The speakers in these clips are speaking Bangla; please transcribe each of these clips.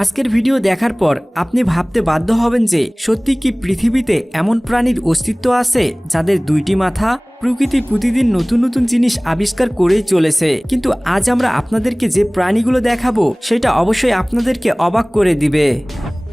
আজকের ভিডিও দেখার পর আপনি ভাবতে বাধ্য হবেন যে সত্যি কি পৃথিবীতে এমন প্রাণীর অস্তিত্ব আছে যাদের দুইটি মাথা প্রকৃতি প্রতিদিন নতুন নতুন জিনিস আবিষ্কার করেই চলেছে। কিন্তু আজ আমরা আপনাদেরকে যে প্রাণীগুলো দেখাবো, সেটা অবশ্যই আপনাদেরকে অবাক করে দিবে।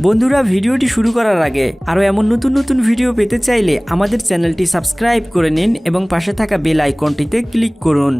বন্ধুরা, ভিডিওটি শুরু করার আগে আরও এমন নতুন নতুন ভিডিও পেতে চাইলে আমাদের চ্যানেলটি সাবস্ক্রাইব করে নিন এবং পাশে থাকা বেল আইকনটিতে ক্লিক করুন।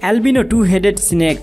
Albino two headed snake.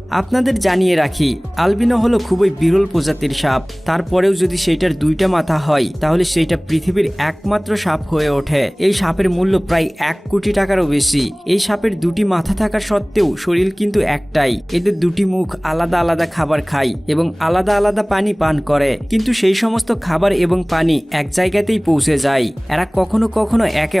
আপনাদের জানিয়ে রাখি আলবিনো হলো খুবই বিরল প্রজাতির সাপ। তারপরেও যদি সেইটার দুইটা মাথা হয়, তাহলে সেইটা পৃথিবীর একমাত্র সাপ হয়ে ওঠে। এই সাপের মূল্য প্রায় এক কোটি টাকারও বেশি। এই সাপের দুটি মাথা থাকা সত্ত্বেও শরীর কিন্তু একটাই। এদের দুটি মুখ আলাদা আলাদা খাবার খায় এবং আলাদা আলাদা পানি পান করে। কিন্তু সেই সমস্ত খাবার এবং পানি এক জায়গাতেই পৌঁছে যায়। এরা কখনো কখনো একে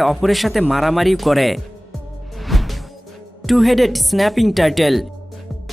অপরের সাথে মারামারিও করে। টু হেডেড স্ন্যাপিং টার্টেল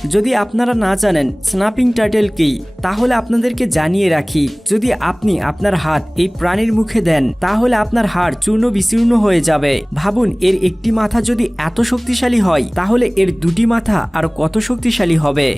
যদি আপনারা না জানেন স্নাপিং টার্টেল কি, তাহলে আপনাদেরকে জানিয়ে রাখি, যদি আপনি আপনার হাত এই প্রাণীর মুখে দেন, তাহলে আপনার হাড় চূর্ণ বিচূর্ণ হয়ে যাবে। ভাবুন, এর একটি মাথা যদি এত শক্তিশালী হয়, তাহলে এর দুটি মাথা আর কত শক্তিশালী হবে?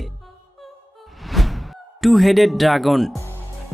টু হেডেড ড্রাগন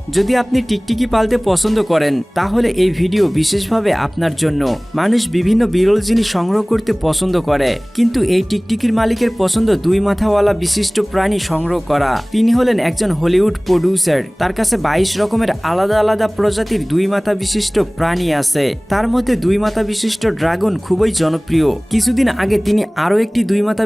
যদি আপনি টিকটিকি পালতে পছন্দ করেন, তাহলে এই ভিডিও বিশেষভাবে আপনার জন্য। মানুষ বিভিন্ন বিরল জিনিস সংগ্রহ করতে পছন্দ করে, কিন্তু এই টিকটিকির মালিকের পছন্দ দুই মাথাওয়ালা বিশিষ্ট প্রাণী সংগ্রহ করা। তিনি হলেন একজন হলিউড প্রডিউসার। তার কাছে বাইশ রকমের আলাদা আলাদা প্রজাতির দুই মাথা বিশিষ্ট প্রাণী আছে। তার মধ্যে দুই মাথা বিশিষ্ট ড্রাগন খুবই জনপ্রিয়। কিছুদিন আগে তিনি আরও একটি দুই মাথা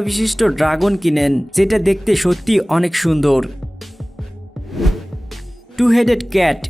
বিশিষ্ট ড্রাগন কিনেন, যেটা দেখতে সত্যি অনেক সুন্দর। টু হেডেড ক্যাট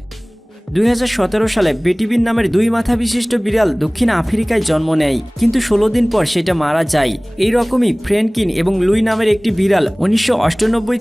দুই হাজার সতেরো সালে বেটিবিন নামের দুই মাথা বিশিষ্ট বিড়াল দক্ষিণ আফ্রিকায় জন্ম নেয়, কিন্তু ষোলো দিন পর সেটা মারা যায়। এই রকমই ফ্রেনকিন এবং লুই নামের একটি বিড়াল উনিশশো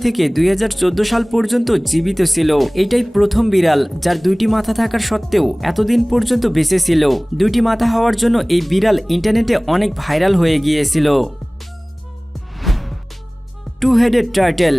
থেকে দুই হাজার চোদ্দ সাল পর্যন্ত জীবিত ছিল। এটাই প্রথম বিড়াল, যার দুইটি মাথা থাকার সত্ত্বেও এতদিন পর্যন্ত বেঁচে ছিল। দুইটি মাথা হওয়ার জন্য এই বিড়াল ইন্টারনেটে অনেক ভাইরাল হয়ে গিয়েছিল। টু হেডেড টার্টেল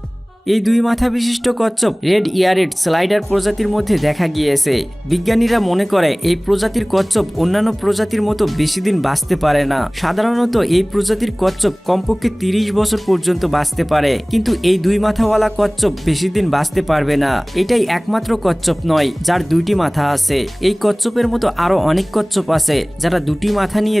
এই দুই মাথা বিশিষ্ট কচ্ছপ রেড ইয়ারেড স্লাইডার প্রজাতির মধ্যে দেখা গিয়েছে। বিজ্ঞানীরা মনে করে এই প্রজাতির কচ্ছপ অন্যান্য প্রজাতির মতো বেশি দিন বাঁচতে পারে না। সাধারণত এই প্রজাতির কচ্ছপ কমপক্ষে তিরিশ বছর পর্যন্ত বাঁচতে পারে। কিন্তু এই দুই মাথাওয়ালা কচ্ছপ বেশি দিন বাঁচতে পারবে না। এটাই একমাত্র কচ্ছপ নয়, যার দুইটি মাথা আছে। এই কচ্ছপের মতো আরও অনেক কচ্ছপ আছে, যারা দুটি মাথা নিয়ে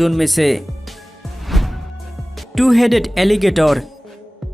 জন্মেছে। টু হেডেড অ্যালিগেটর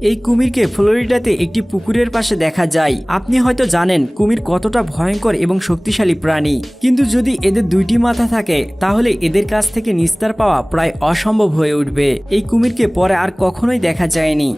এই কুমিরকে ফ্লোরিডাতে একটি পুকুরের পাশে দেখা যায়। আপনি হয়তো জানেন, কুমির কতটা ভয়ঙ্কর এবং শক্তিশালী প্রাণী। কিন্তু যদি এদের দুইটি মাথা থাকে, তাহলে এদের কাছ থেকে নিস্তার পাওয়া প্রায় অসম্ভব হয়ে উঠবে। এই কুমিরকে পরে আর কখনোই দেখা যায়নি।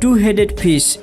টু হেডেড ফিশ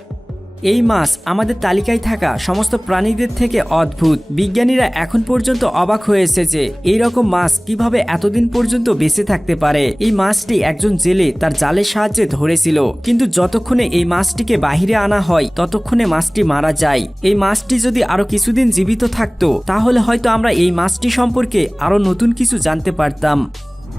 এই মাছ আমাদের তালিকায় থাকা সমস্ত প্রাণীদের থেকে অদ্ভুত। বিজ্ঞানীরা এখন পর্যন্ত অবাক হয়েছে যে এই রকম মাছ কীভাবে এতদিন পর্যন্ত বেঁচে থাকতে পারে। এই মাছটি একজন জেলে তার জালের সাহায্যে ধরেছিল। কিন্তু যতক্ষণে এই মাছটিকে বাহিরে আনা হয়, ততক্ষণে মাছটি মারা যায়। এই মাছটি যদি আরও কিছুদিন জীবিত থাকতো, তাহলে হয়তো আমরা এই মাছটি সম্পর্কে আরও নতুন কিছু জানতে পারতাম।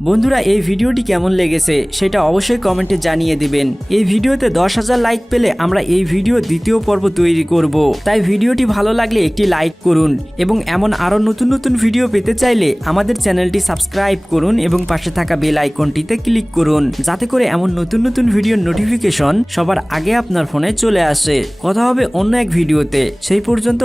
বন্ধুরা, এই ভিডিওটি কেমন লেগেছে সেটা অবশ্যই কমেন্টে জানিয়ে দিবেন। এই ভিডিওতে দশ হাজার লাইক পেলে আমরা এই ভিডিও দ্বিতীয় পর্ব তৈরি করব। তাই ভিডিওটি ভালো লাগলে একটি লাইক করুন এবং এমন আরও নতুন নতুন ভিডিও পেতে চাইলে আমাদের চ্যানেলটি সাবস্ক্রাইব করুন এবং পাশে থাকা বেল আইকনটিতে ক্লিক করুন। যাতে করে এমন নতুন নতুন ভিডিওর নোটিফিকেশন সবার আগে আপনার ফোনে চলে আসে। কথা হবে অন্য এক ভিডিওতে। সেই পর্যন্ত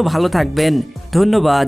ভালো থাকবেন। ধন্যবাদ।